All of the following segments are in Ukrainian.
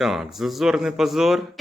Так, зазор не позор.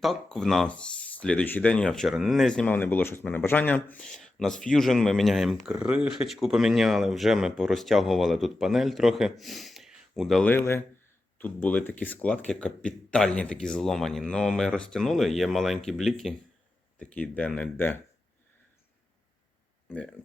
Так, в нас слідуючий день, я вчора не знімав, не було щось в мене бажання. У нас Fusion, ми міняємо кришечку, поміняли, вже ми порозтягували тут панель трохи, удалили. Тут були такі складки, капітальні, такі зломані. Ну, ми розтягнули, є маленькі бліки, такі де-не-де.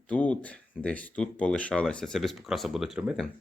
Тут, десь тут полишалося. Це без покрасу будуть робити.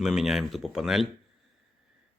Ми міняємо тупо панель,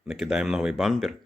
накидаємо новий бампер.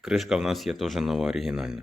Кришка в нас є теж нова оригінальна.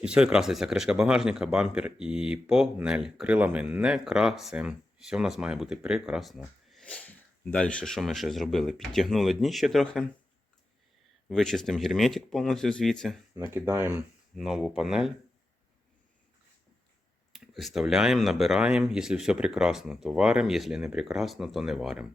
І все, і краситься кришка багажника, бампер і панель. Крила ми не красим. Все в нас має бути прекрасно. Далі, що ми ще зробили? Підтягнули дніще трохи. Вичистимо герметик повністю звідси. Накидаємо нову панель. Виставляємо, набираємо. Якщо все прекрасно, то варимо. Якщо не прекрасно, то не варимо.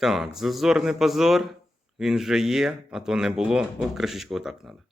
Так, зазор не позор. Він вже є, а то не було. О, кришечку отак треба.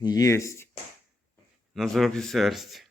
Єсть. На зобі серсть.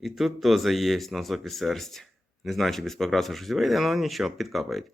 І тут теж є на зобі серсть. Не знаю, чи без покрасу щось вийде, але нічого, підкапають.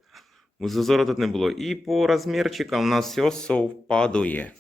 У зазору тут не було. І по розмірчикам у нас все совпадує.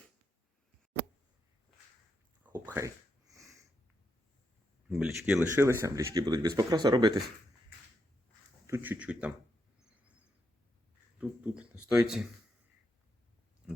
Хоп-хей. Блічки лишилися, блічки будуть без покрасу робитись. Тут чуть-чуть там. Тут, тут, на стойці.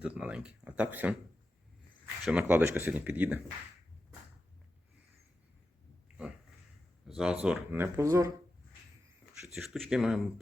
Тут маленький. А так все. Ще накладочка сьогодні під'їде. Зазор не позор. Що ці штучки маємо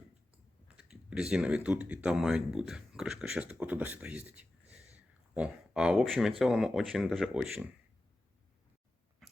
такі резинові тут і там мають бути. Кришка зараз тако туди-сюди їздить. О, а в общем і цілому очень даже очень.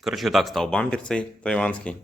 Коротше, так став бампер цей тайванський.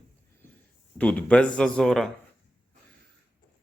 Тут без зазора.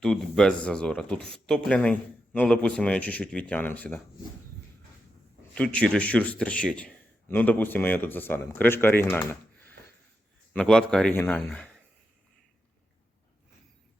Тут без зазора. Тут втоплений. Ну, допустимо, ее чуть-чуть відтягнемо сюди. Тут чересчур стерчить. Ну, допустимо, ее тут засадимо. Кришка оригінальна. Накладка оригінальна.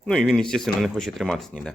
Ну і він, естественно, не хоче триматись ніде.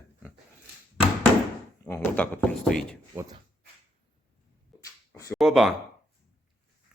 О, отак от він стоїть. От. Все. Оба!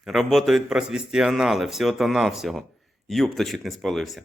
Работають просвістіонали, всього-то навсього. Юб-то чуть не спалився.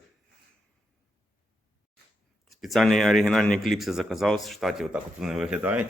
Спеціальні оригінальні кліпси заказав з штатів. Отак от вони виглядають.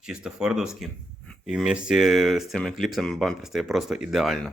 Чисто фордовські. І в місті з цими кліпсами бампер стає просто ідеально.